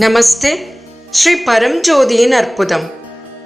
நமஸ்தே. ஸ்ரீ பரம்ஜோதியின் அற்புதம்.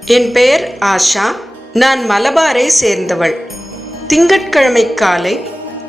என் பெயர் ஆஷா. நான் மலபாரை சேர்ந்தவள். திங்கட்கிழமை காலை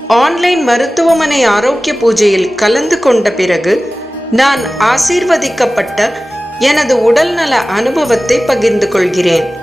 ஆன்லைன் மருத்துவமனை ஆரோக்கிய பூஜையில் கலந்து கொண்ட பிறகு நான் ஆசீர்வதிக்கப்பட்ட எனது உடல்நல அனுபவத்தை பகிர்ந்து கொள்கிறேன்.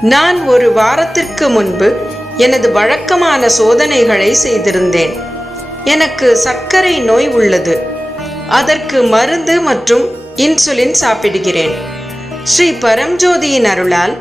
நான் ஒரு வாரத்திற்கு முன்பு எனது வழக்கமான சோதனைகளை செய்திருந்தேன். எனக்கு சர்க்கரை நோய் உள்ளது. அதற்கு மருந்து மற்றும் இன்சுலின் சாப்பிடுகிறேன். ஸ்ரீ பரம்ஜோதியின் அருளால்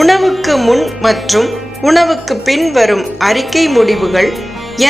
உணவுக்கு முன் மற்றும் உணவுக்கு பின் வரும் அறிக்கை முடிவுகள்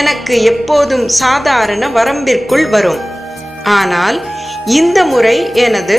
எனக்கு எப்போதும் சாதாரண வரம்பிற்குள் வரும். ஆனால் இந்த முறை எனது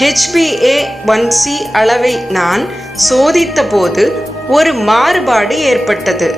ஹெச்பிஏ ஒன் சி அளவை நான் சோதித்தபோது ஒரு மாறுபாடு ஏற்பட்டது.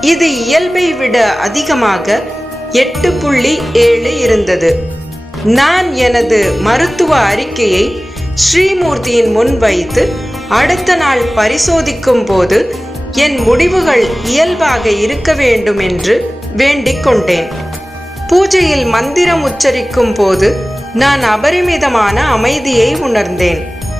இது இயல்பை விட அதிகமாக எட்டு புள்ளி ஏழு இருந்தது. நான் எனது மருத்துவ அறிக்கையை ஸ்ரீமூர்த்தியின் முன் வைத்து அடுத்த நாள் பரிசோதிக்கும் போது என் முடிவுகள் இயல்பாக இருக்க வேண்டும் என்று வேண்டிக் கொண்டேன். பூஜையில் மந்திரம் உச்சரிக்கும் போது நான் அபரிமிதமான அமைதியை உணர்ந்தேன்.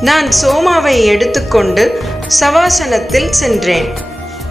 நான் சோமாவை எடுத்துக்கொண்டு சவாசனத்தில் சென்றேன்.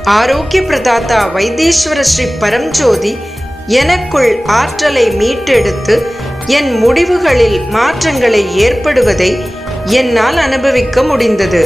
ஆரோக்கிய பிரதாத்தா வைத்தீஸ்வர ஸ்ரீ பரம்ஜோதி எனக்குள் ஆற்றலை மீட்டெடுத்து என் முடிவுகளில் மாற்றங்களை ஏற்படுவதை என்னால் அனுபவிக்க முடிந்தது.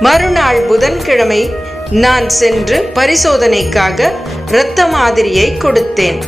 மறுநாள் புதன்கிழமை நான் சென்று பரிசோதனைக்காக இரத்த மாதிரியை கொடுத்தேன்.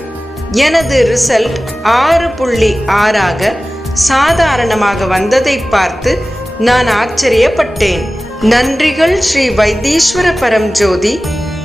எனது ரிசல்ட் ஆறு புள்ளி ஆறாக சாதாரணமாக வந்ததை பார்த்து நான் ஆச்சரியப்பட்டேன். நன்றிகள் ஸ்ரீ வைத்தீஸ்வர பரம்ஜோதி.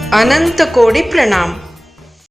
அனந்த கோடி பிரணாம்.